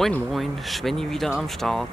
Moin Moin, Schwenny wieder am Start.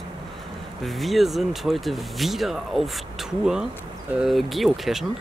Wir sind heute wieder auf Tour äh, Geocachen.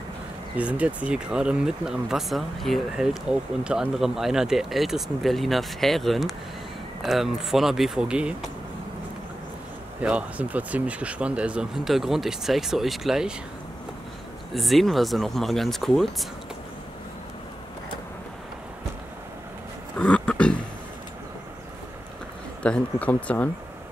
Wir sind jetzt hier gerade mitten am Wasser. Hier hält auch unter anderem einer der ältesten Berliner Fähren ähm, von der BVG. Ja, sind wir ziemlich gespannt. Also im Hintergrund, ich zeige sie euch gleich. Sehen wir sie noch mal ganz kurz. Da hinten kommt sie an.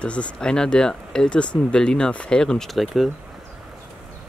Das ist einer der ältesten Berliner Fährenstrecke.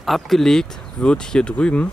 Abgelegt wird hier drüben.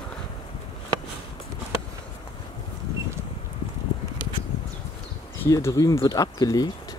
Hier drüben wird abgelegt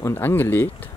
und angelegt.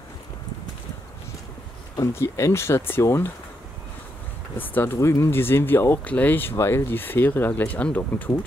Und die Endstation ist da drüben. Die sehen wir auch gleich, weil die Fähre da gleich andocken tut.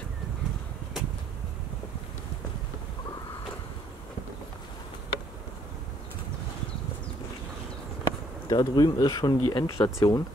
Da drüben ist schon die Endstation.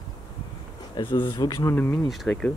Also es ist wirklich nur eine Mini-Strecke.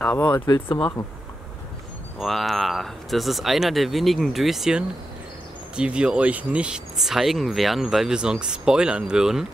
Aber was willst du machen? Wow, das ist einer der wenigen Döschen, die wir euch nicht zeigen werden, weil wir sonst spoilern würden.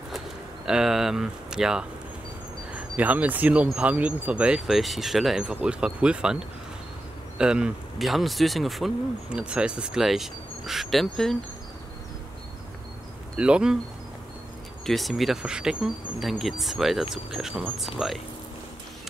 Ähm, ja. Wir haben jetzt hier noch ein paar Minuten verweilt, weil ich die Stelle einfach ultra cool fand. Ähm, wir haben das Döschen gefunden. Jetzt heißt es gleich stempeln, loggen, Döschen wieder verstecken und dann geht es weiter zu Cache Nummer 2.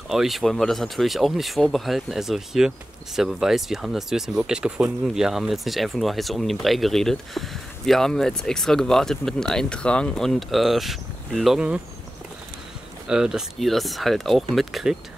Euch wollen wir das natürlich auch nicht vorbehalten. Also hier ist der Beweis, wir haben das Döschen wirklich gefunden. Wir haben jetzt nicht einfach nur heiß um den Brei geredet. Wir haben jetzt extra gewartet mit dem Eintragen und äh, Loggen, äh, dass ihr das halt auch mitkriegt.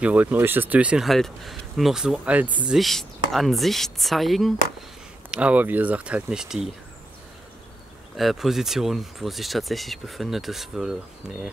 Wir wollten euch das Döschen halt noch so als Sicht an sich zeigen. Aber wie gesagt, halt nicht die äh, Position, wo es sich tatsächlich befindet. Das würde, nee,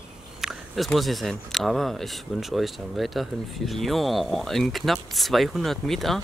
das muss nicht sein. Aber ich wünsche euch dann weiterhin viel Spaß. Ja, in knapp 200 Meter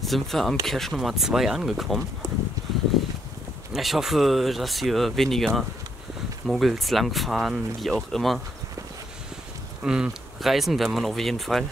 sind wir am Cache Nummer 2 angekommen. Ich hoffe, dass hier weniger Muggels langfahren, wie auch immer. Hm, reisen werden wir auf jeden Fall.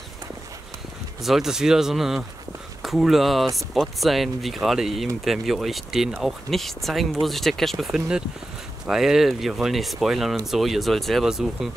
Sollte es wieder so eine cooler Spot sein, wie gerade eben, werden wir euch den auch nicht zeigen, wo sich der Cache befindet. Weil wir wollen nicht spoilern und so, ihr sollt selber suchen.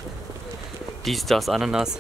Dies, das, Ananas.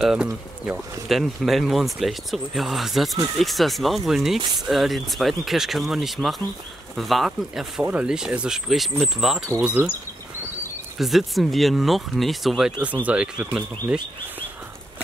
Ähm, ja, dann melden wir uns gleich zurück. Ja, Satz mit X, das war wohl nichts. Äh, den zweiten Cache können wir nicht machen. Warten erforderlich, also sprich mit Warthose. Besitzen wir noch nicht, soweit ist unser Equipment noch nicht.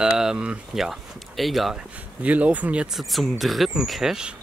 Ähm, ja, egal. Wir laufen jetzt zum dritten Cache.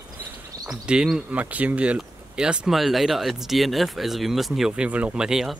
Den markieren wir erstmal leider als DNF, also wir müssen hier auf jeden Fall noch mal her.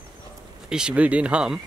Ich will den haben,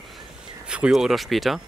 früher oder später.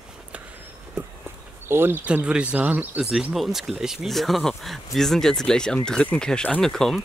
Und dann würde ich sagen, sehen wir uns gleich wieder. So, wir sind jetzt gleich am dritten Cache angekommen.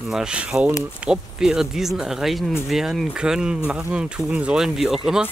Mal schauen, ob wir diesen erreichen werden können, machen, tun sollen, wie auch immer.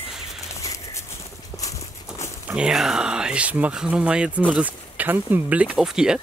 Ja, ich mache nochmal jetzt einen riskanten Blick auf die App.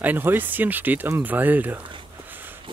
Ein Häuschen steht im Walde.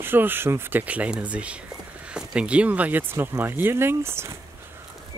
So schimpft der Kleine sich. Dann gehen wir jetzt noch mal hier längs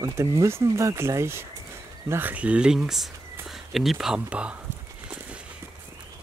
und dann müssen wir gleich nach links in die Pampa.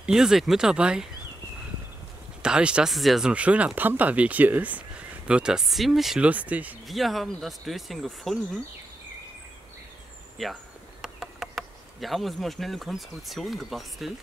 Ihr seid mit dabei. Dadurch, dass es ja so ein schöner Pampa-Weg hier ist, wird das ziemlich lustig. Wir haben das Döschen gefunden. Ja. Wir haben uns mal schnell eine Konstruktion gebastelt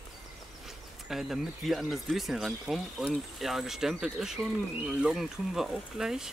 äh, damit wir an das Döschen rankommen. Und ja, gestempelt ist schon. Loggen tun wir auch gleich.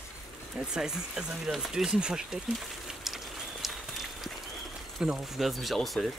Jetzt heißt es erstmal wieder das Döschen verstecken. Und hoffen, dass es mich aushält.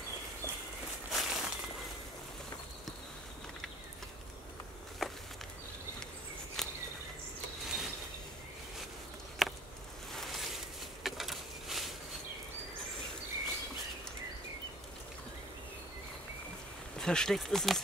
Versteckt ist es.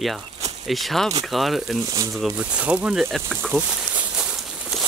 Ja, ich habe gerade in unsere bezaubernde App geguckt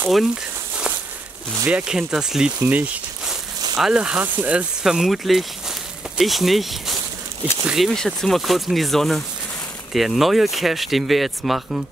und wer kennt das Lied nicht? Alle hassen es vermutlich, ich nicht. Ich drehe mich dazu mal kurz in die Sonne der neue Cache, den wir jetzt machen,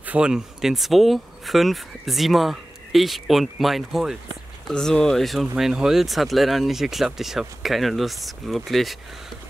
von den 2, 5, 7er, ich und mein Holz. So, ich und mein Holz hat leider nicht geklappt. Ich habe keine Lust, wirklich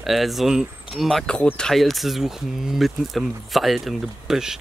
äh, so ein Makroteil zu suchen, mitten im Wald, im Gebüsch.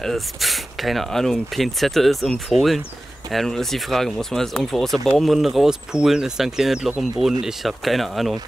Das, pff, keine Ahnung, Pinzette ist empfohlen. Ja, nun ist die Frage, muss man das irgendwo aus der Baumrinde rauspulen? Ist da ein kleines Loch im Boden? Ich habe keine Ahnung.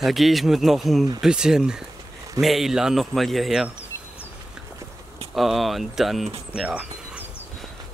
Da gehe ich mit noch ein bisschen mehr Elan nochmal hierher. Und dann, ja,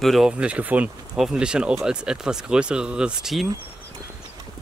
würde hoffentlich gefunden. Hoffentlich dann auch als etwas größeres Team.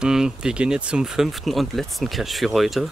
Hm, wir gehen jetzt zum fünften und letzten Cache für heute.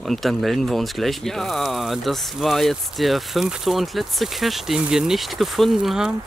Und dann melden wir uns gleich wieder. Ja, das war jetzt der fünfte und letzte Cache, den wir nicht gefunden haben.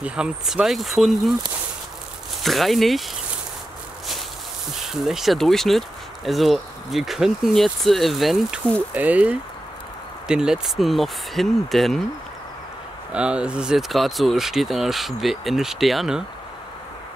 Wir haben zwei gefunden, drei nicht. Schlechter Durchschnitt. Also wir könnten jetzt eventuell den letzten noch finden. Es ist jetzt gerade so, steht in in der Sterne.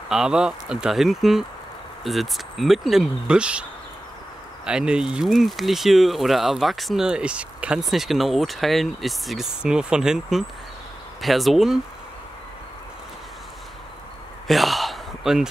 Aber da hinten sitzt mitten im Gebüsch eine Jugendliche oder Erwachsene, ich kann es nicht genau urteilen, ist, ist nur von hinten, Person. Ja, und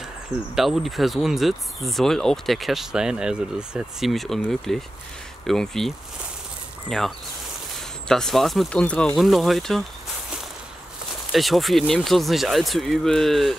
da wo die Person sitzt, soll auch der Cache sein, also das ist jetzt ziemlich unmöglich irgendwie. Ja, das war's mit unserer Runde heute. Ich hoffe, ihr nehmt uns nicht allzu übel,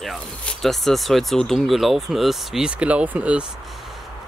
ja, dass das heute so dumm gelaufen ist, wie es gelaufen ist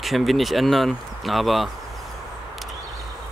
können wir nicht ändern, aber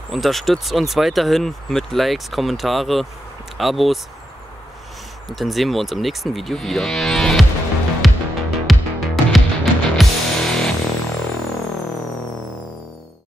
unterstützt uns weiterhin mit Likes, Kommentare, Abos und dann sehen wir uns im nächsten Video wieder.